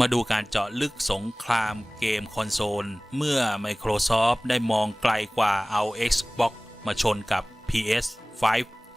มาดูการเจาะลึกสงครามเกมคอนโซล เมื่อ Microsoft ได้มองไกลกว่าเอา Xbox มาชนกับ PS5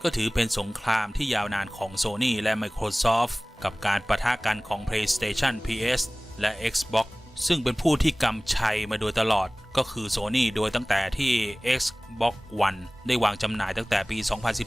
ก็ถือเป็นสงครามที่ยาวนานของ Sony และ Microsoft กับการประทะกันของ PlayStation PS และ Xbox ซึ่งเป็นผู้ที่กำชัยมาโดยตลอดก็คือ Sony โดยตั้งแต่ที่ Xbox One ได้วางจำหน่ายตั้งแต่ปี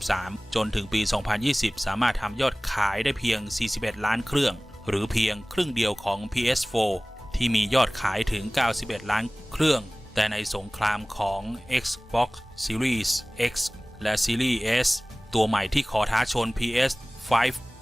2013 จนถึงปี 2020 สามารถทำยอดขายได้เพียง 41 ล้านเครื่อง หรือเพียงครึ่งเดียวของ PS4 ที่มียอดขายถึง 91 ล้านเครื่อง แต่ในสงครามของ Xbox Series X และ Series S ตัวใหม่ที่ขอท้าชน PS5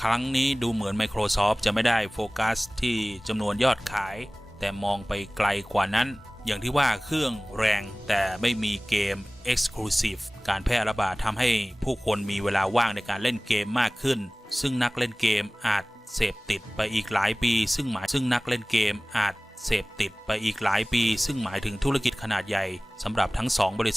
ครั้งนี้ดูเหมือน Microsoft จะไม่ได้โฟกัสที่จำนวนยอดขาย แต่มองไปไกลกว่านั้น อย่างที่ว่าเครื่องแรงแต่ไม่มีเกม Exclusive การแพร่ระบาดทำให้ผู้คนมีเวลาว่างในการเล่นเกมมากขึ้น ซึ่งนักเล่นเกมอาจ เสพติดไปอีกหลายปี ซึ่งหมายซึ่งนักเล่นเกมอาจเสพติดไปอีกหลายปี ซึ่งหมายถึงธุรกิจขนาดใหญ่สำหรับทั้ง 2 บริ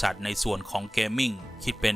ษัทในส่วนของเกมมิ่งคิดเป็น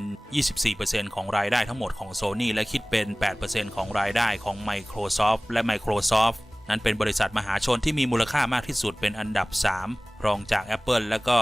24%ของรายได้ทั้งหมดของ Sony และคิดเป็น 8%ของรายได้ของ Microsoft และ Microsoft นั้นเป็นบริษัทมหาชนที่มีมูลค่ามากที่สุดเป็นอันดับ 3 รองจาก Apple และก็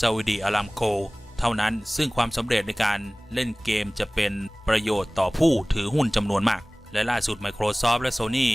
Saudi Aramco เท่านั้นซึ่งความสำเร็จในการเล่นเกมจะเป็นประโยชน์ต่อผู้ถือหุ้นจำนวนมาก และล่าสุด Microsoft และ Sony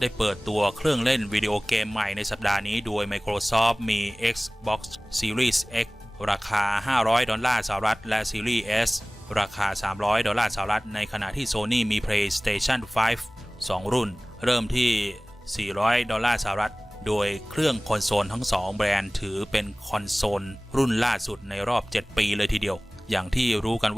ได้เปิดตัวเครื่องเล่นวิดีโอเกมใหม่ในสัปดาห์นี้ โดย Microsoft มี Xbox Series X ราคา 500 ดอลลาร์สหรัฐ และ Series S ราคา 300 ดอลลาร์สหรัฐ ในขณะที่ Sony มี PlayStation 5 2 รุ่น เริ่มที่ 400 ดอลลาร์สหรัฐ โดยเครื่องคอนโซลทั้ง 2 แบรนด์ถือเป็นคอนโซลรุ่นล่าสุดในรอบ 7 ปีเลยทีเดียว อย่างที่รู้กัน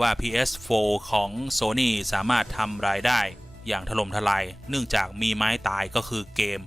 ว่า PS4 ของ Sony สามารถทำรายได้ อย่างถล่มทลาย เนื่องจากมีไม้ตายก็คือเกม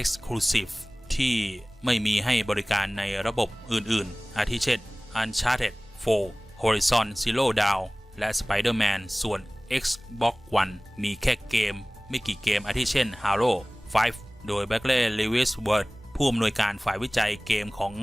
Exclusive ที่ไม่มีให้บริการในระบบอื่นๆ อาทิเช่น Uncharted 4 Horizon Zero Dawn และ Spider-Man ส่วน Xbox One มีแค่เกม ไม่กี่เกมอาทิเช่น Halo 5 โดย b a c k l e y Lewis Word ผู้อำนวยการฝ่ายวิจัยเกมของ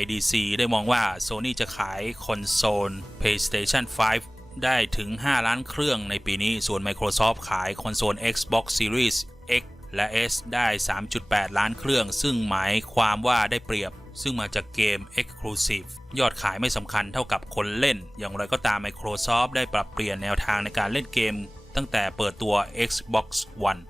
IDC ได้มองว่า Sony จะขายคอนโซล PlayStation 5 ได้ถึง 5 ล้านเครื่องในปีนี้ ส่วน Microsoft ขายคอนโซล Xbox Series X และ S ได้ 3.8 ล้านเครื่อง ซึ่งหมายความว่าได้เปรียบ ซึ่งมาจากเกม Exclusive ยอดขายไม่สำคัญเท่ากับคนเล่น อย่างไรก็ตาม Microsoft ได้ปรับเปลี่ยนแนวทางในการเล่นเกมตั้งแต่เปิดตัว Xbox One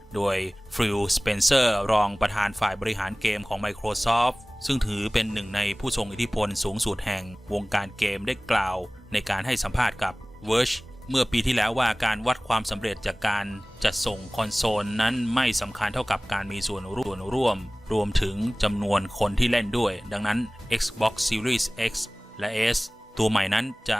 โดย Phil Spencer รองประธานฝ่ายบริหารเกมของ Microsoft ซึ่งถือเป็นหนึ่งในผู้ทรงอิทธิพลสูงสุดแห่งวงการเกมได้กล่าวในการให้สัมภาษณ์กับ Verge เมื่อปีที่แล้วว่าการวัดความสำเร็จจากการจัดส่งคอนโซลนั้นไม่สำคัญเท่ากับการมีส่วนร่วมร่วม รวมถึงจำนวนคนที่เล่นด้วย ดังนั้น Xbox Series X และ S ตัวใหม่นั้นจะ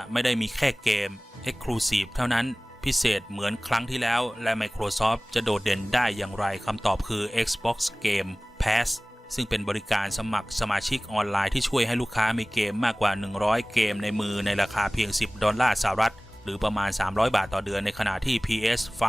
ไม่ได้มีแค่เกม Exclusive เท่านั้นพิเศษเหมือนครั้งที่แล้ว และ Microsoft จะโดดเด่นได้อย่างไรคำตอบคือ Xbox Game Pass ซึ่งเป็นบริการสมัครสมาชิกออนไลน์ที่ช่วยให้ลูกค้ามีเกมมากกว่า 100 เกมในมือในราคาเพียง 10 ดอลลาร์สหรัฐ หรือประมาณ 300 บาทต่อเดือนในขณะที่ PS5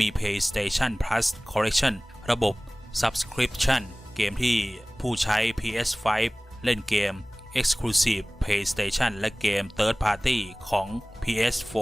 มี PlayStation Plus Collection ระบบ Subscription เกมที่ผู้ใช้ PS5 เล่นเกม Exclusive PlayStation และเกม Third Party ของ PS4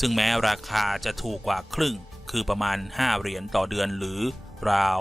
ซึ่งแม้ราคาจะถูกกว่าครึ่ง คือประมาณ 5 เหรียญต่อเดือนหรือราว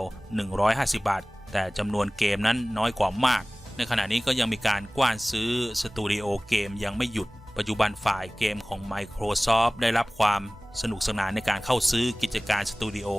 150 บาท แต่จำนวนเกมนั้นน้อยกว่ามาก ในขณะนี้ก็ยังมีการกว้านซื้อสตูดิโอเกมยังไม่หยุด ปัจจุบันฝ่ายเกมของ Microsoft ได้รับความสนุกสนานในการเข้าซื้อกิจการสตูดิโอ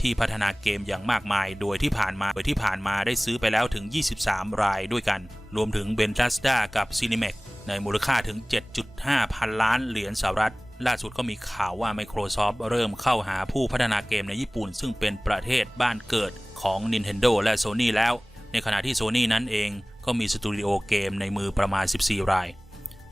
ที่พัฒนาเกมอย่างมากมาย โดยที่ผ่านมา โดยที่ผ่านมาได้ซื้อไปแล้วถึง 23 รายด้วยกัน รวมถึง b e n t a s d a กับ Cinemax ในมูลค่าถึง 7.5 พันล้านเหรียญสหรัฐ ล่าสุดก็มีข่าวว่า Microsoft เริ่มเข้าหาผู้พัฒนาเกมในญี่ปุ่น ซึ่งเป็นประเทศบ้านเกิดของ Nintendo และ Sony แล้ว ในขณะที่ Sony นั้นเองก็มีสตูดิโอเกมในมือประมาณ 14 ราย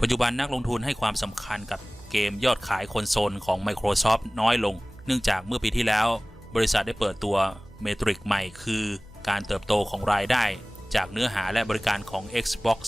ปัจจุบันนักลงทุนให้ความสำคัญกับเกมยอดขายคอนโซลของ Microsoft น้อยลง เนื่องจากเมื่อปีที่แล้ว บริษัทได้เปิดตัวเมตริกใหม่คือการเติบโตของรายได้ จากเนื้อหาและบริการของ Xbox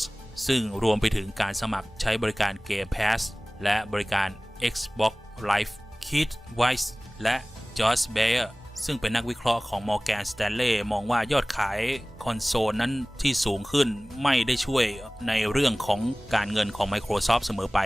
ซึ่งรวมไปถึงการสมัครใช้บริการ Game Pass และบริการ Xbox Live Keith Weiss และ Josh Baer ซึ่งเป็นนักวิเคราะห์ของ Morgan Stanley มองว่ายอดขายคอนโซลนั้นที่สูงขึ้นไม่ได้ช่วยในเรื่องของการเงินของ Microsoft เสมอไป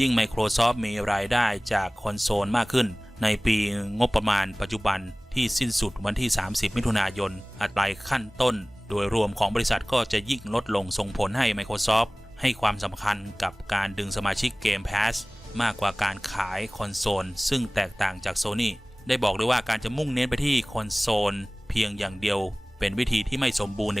ยิ่ง Microsoft มีรายได้จากคอนโซลมากขึ้น ในปีงบประมาณปัจจุบันที่สิ้นสุดวันที่ 30 มิถุนายน อัตราขั้นต้น โดยรวมของบริษัทก็จะยิ่งลดลงส่งผลให้ Microsoft ให้ความสำคัญกับการดึงสมาชิก Game Pass มากกว่าการขายคอนโซลซึ่งแตกต่างจาก Sony ได้บอกด้วยว่าการจะมุ่งเน้นไปที่คอนโซลเพียงอย่างเดียว เป็นวิธีที่ไม่สมบูรณ์ใน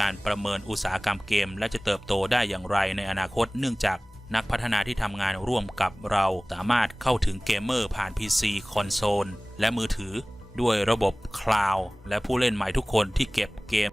การประเมินอุตสาหกรรมเกม และจะเติบโตได้อย่างไรในอนาคต เนื่องจากนักพัฒนาที่ทำงานร่วมกับเราสามารถเข้าถึงเกมเมอร์ผ่าน PC คอนโซลและมือถือ ด้วยระบบคลาวด์และผู้เล่นใหม่ทุกคนที่เก็บเกม